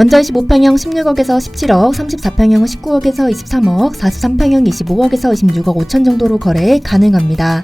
먼저 25평형 16억에서 17억, 34평형 19억에서 23억, 43평형 25억에서 26억 5천 정도로 거래 가능합니다.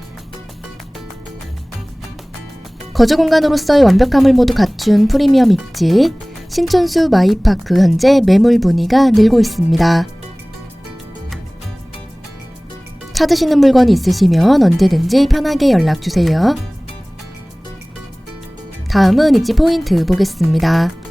거주 공간으로서의 완벽함을 모두 갖춘 프리미엄 입지, 신촌수 마이파크 현재 매물 문의가 늘고 있습니다. 찾으시는 물건이 있으시면 언제든지 편하게 연락 주세요. 다음은 입지 포인트 보겠습니다.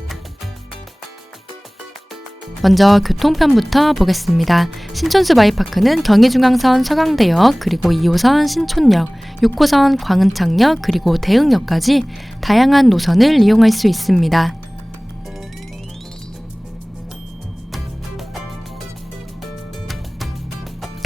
먼저 교통편부터 보겠습니다. 신촌수 마이파크는 경의중앙선 서강대역, 그리고 2호선 신촌역, 6호선 광은창역, 그리고 대흥역까지 다양한 노선을 이용할 수 있습니다.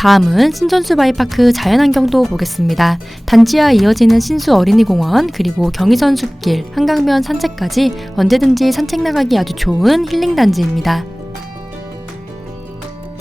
다음은 신촌수 바이파크 자연환경도 보겠습니다. 단지와 이어지는 신수 어린이공원, 그리고 경의선 숲길, 한강변 산책까지 언제든지 산책 나가기 아주 좋은 힐링 단지입니다.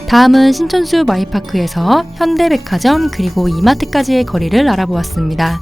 다음은 신촌수 마이파크에서 현대백화점 그리고 이마트까지의 거리를 알아보았습니다.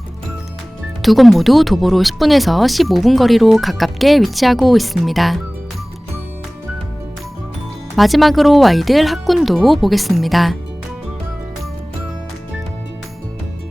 두 곳 모두 도보로 10분에서 15분 거리로 가깝게 위치하고 있습니다. 마지막으로 아이들 학군도 보겠습니다.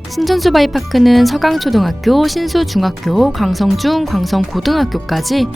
신천수 바이파크는 서강초등학교, 신수중학교, 광성중, 광성고등학교까지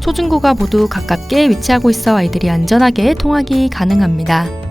초중고가 모두 가깝게 위치하고 있어 아이들이 안전하게 통학이 가능합니다.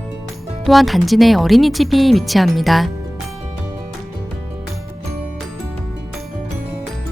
또한 단지 내 어린이집이 위치합니다.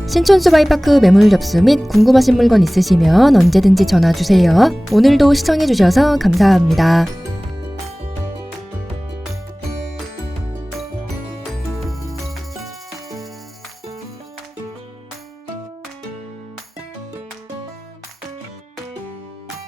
신촌수 바이파크 매물 접수 및 궁금하신 물건 있으시면 언제든지 전화 주세요. 오늘도 시청해주셔서 감사합니다.